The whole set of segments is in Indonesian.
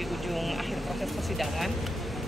di ujung akhir proses persidangan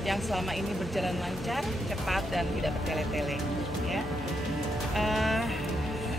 yang selama ini berjalan lancar, cepat dan tidak bertele-tele. Ya. Uh,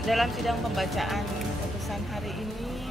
dalam sidang pembacaan putusan hari ini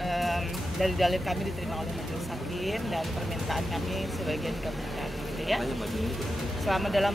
um, dari dalil kami diterima oleh majelis hakim dan permintaan kami sebagian dikabulkan gitu ya. Selama dalam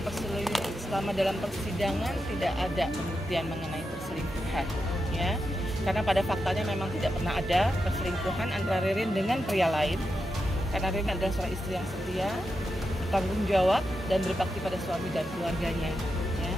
selama dalam persidangan tidak ada pembuktian mengenai perselingkuhan ya. Karena pada faktanya memang tidak pernah ada perselingkuhan antara Ririn dengan pria lain. Karena Ririn adalah seorang istri yang setia, tanggung jawab dan berbakti pada suami dan keluarganya. Ya.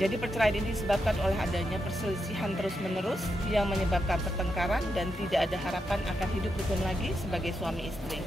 Jadi perceraian ini disebabkan oleh adanya perselisihan terus-menerus yang menyebabkan pertengkaran dan tidak ada harapan akan hidup rukun lagi sebagai suami istri.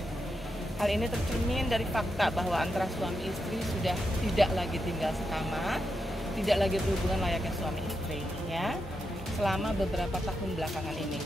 Hal ini tercermin dari fakta bahwa antara suami istri sudah tidak lagi tinggal sekamar, tidak lagi berhubungan layaknya suami istri, ya, selama beberapa tahun belakangan ini.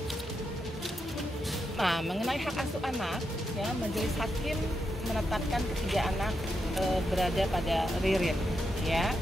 Nah, mengenai hak asuh anak, ya, majelis hakim menetapkan ketiga anak e, berada pada Ririn, ya,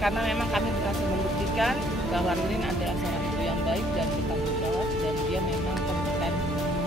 karena memang kami berhasil membuktikan bahwa Ririn adalah seorang ibu yang baik dan bertanggung jawab dan dia memang kompeten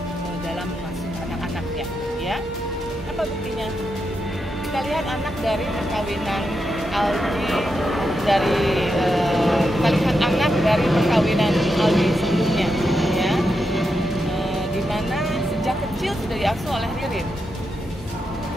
e, dalam mengasuh anak-anaknya, ya. Apa buktinya? Kita lihat anak dari perkawinan Aldi dari e, kita lihat anak dari perkawinan Aldi sebelumnya, sudah diasuh oleh Ririn.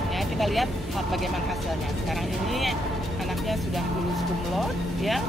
Ya, kita lihat bagaimana hasilnya. Sekarang ini anaknya sudah lulus kumlot ya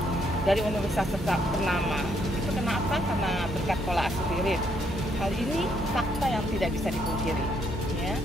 dari Universitas ternama. Itu kenapa? Karena berkat pola asuh Ririn. Hal ini fakta yang tidak bisa dipungkiri. Ya.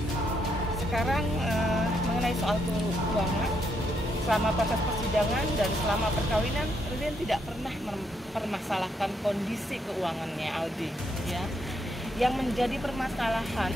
Sekarang eh, mengenai soal keuangan, selama proses persidangan dan selama perkawinan, Ririn tidak pernah mempermasalahkan kondisi keuangannya Aldi. Ya yang menjadi permasalahan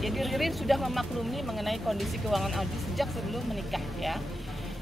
jadi Ririn sudah memaklumi mengenai kondisi keuangan Aldi sejak sebelum menikah ya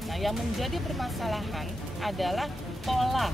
nah yang menjadi permasalahan adalah pola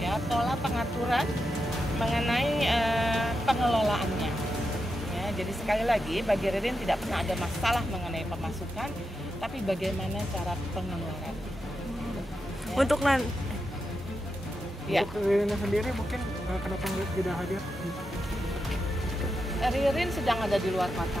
ya pola pengaturan mengenai uh, pengelolaannya ya jadi sekali lagi bagi Ririn tidak pernah ada masalah mengenai pemasukan tapi bagaimana cara pengeluaran ya. untuk nanti ya. Untuk Ririn sendiri mungkin uh, kenapa tidak hadir Ririn sedang ada di luar kota.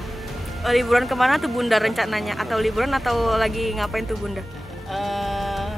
Oh, liburan ke mana tuh Bunda rencananya? Atau liburan atau lagi ngapain tuh Bunda? Uh,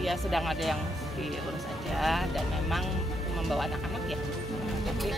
ya sedang ada yang diurus saja dan memang membawa anak-anak ya. Nah, tapi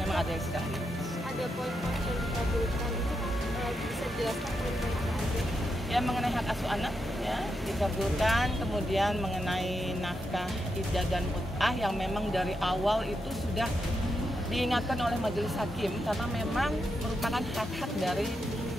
memang ada yang sedang diurus. Ada poin-poin yang dikabulkan itu uh, bisa jelaskan poin-poin apa aja? Ya mengenai hak asuh anak ya dikabulkan, kemudian mengenai nafkah iddah dan utah yang memang dari awal itu sudah diingatkan oleh majelis hakim karena memang merupakan hak-hak dari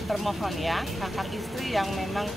termohon ya. Hak-hak istri yang memang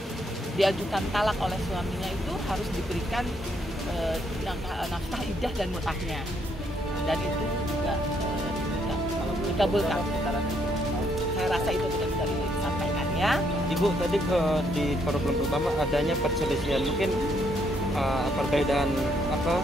diajukan talak oleh suaminya itu harus diberikan e, nafkah idah dan mutahnya dan itu juga e, dikabulkan. Saya rasa itu tidak bisa disampaikan ya. Ibu tadi ke di problem pertama adanya perselisihan. Mungkin uh, perbedaan apa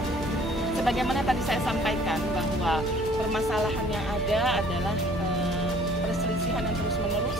sebagaimana tadi saya sampaikan bahwa permasalahan yang ada adalah uh, perselisihan yang terus menerus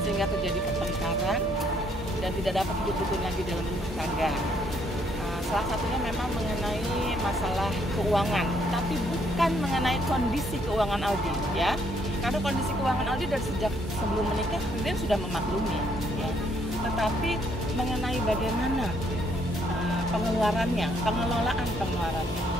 sehingga terjadi pertengkaran dan tidak dapat hidup lagi dalam rumah tangga. Uh, salah satunya memang mengenai masalah keuangan, tapi bukan mengenai kondisi keuangan Aldi, ya. Karena kondisi keuangan Aldi dari sejak sebelum menikah kemudian sudah memaklumi, ya. Tetapi mengenai bagaimana uh, pengeluarannya, pengelolaan pengeluarannya.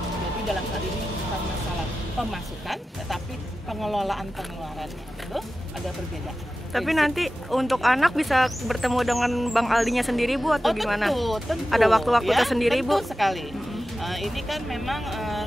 Dalam hal ini bukan masalah pemasukan, tetapi pengelolaan pengeluarannya itu ada perbedaan. Tapi nanti untuk anak bisa bertemu dengan Bang Aldinya sendiri Bu atau oh, gimana? Tentu, tentu. Ada waktu-waktu ya, tersendiri tentu Bu? sekali. -hmm. uh, ini kan memang uh,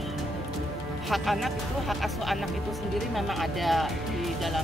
hak anak itu hak asuh anak itu sendiri memang ada di dalam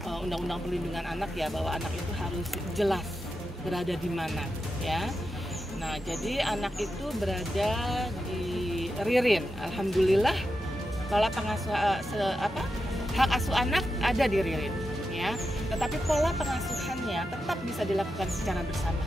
undang undang-undang perlindungan anak ya bahwa anak itu harus jelas berada di mana ya. Nah, jadi anak itu berada di Ririn. Alhamdulillah pola pengasuh uh, se, apa hak asuh anak ada di Ririn ya. Tetapi pola pengasuhannya tetap bisa dilakukan secara bersama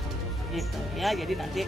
gitu ya. Jadi nanti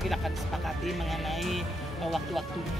kita akan sepakati mengenai uh, waktu-waktunya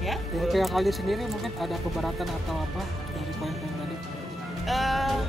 ya. Dari pihak kali sendiri mungkin ada keberatan atau apa dari poin-poin tadi? Uh,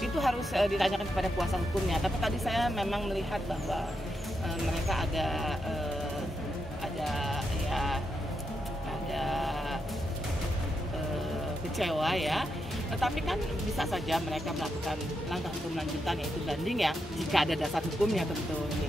itu harus uh, ditanyakan kepada kuasa hukumnya. Tapi tadi saya memang melihat bahwa uh, mereka ada uh, ada ya ada kecewa ya. Tetapi kan bisa saja mereka melakukan langkah hukum lanjutan yaitu banding ya jika ada dasar hukumnya tentu ini.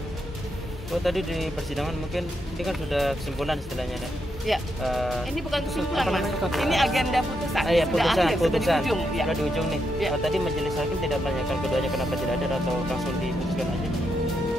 Oh tadi di persidangan mungkin ini kan sudah kesimpulan istilahnya deh. Ya, Eh, ini bukan kesimpulan mas. Ini agenda putusan. ah, ya, sudah putusan, akhir, putusan. sudah di ujung. Ya. Sudah di ujung nih. Ya. Oh, tadi majelis hakim tidak menanyakan keduanya kenapa tidak hadir atau langsung diputuskan aja.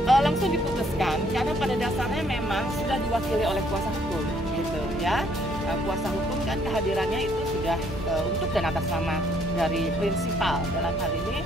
Eh, langsung diputuskan karena pada dasarnya memang sudah diwakili oleh kuasa hukum gitu ya. Nah, kuasa hukum kan kehadirannya itu sudah eh, untuk dan atas nama dari prinsipal dalam hal ini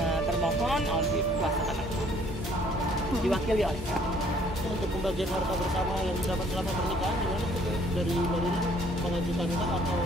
eh, termohon oleh kuasa anak diwakili oleh kami. untuk pembagian harta bersama yang didapat selama pernikahan gimana dari dari mengajukan itu atau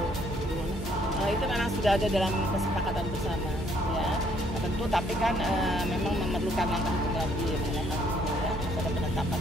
gimana? Eh, itu memang sudah ada dalam kesepakatan bersama ya Nah, tentu tapi kan eh, memang memerlukan langkah hukum lagi ya pada penetapan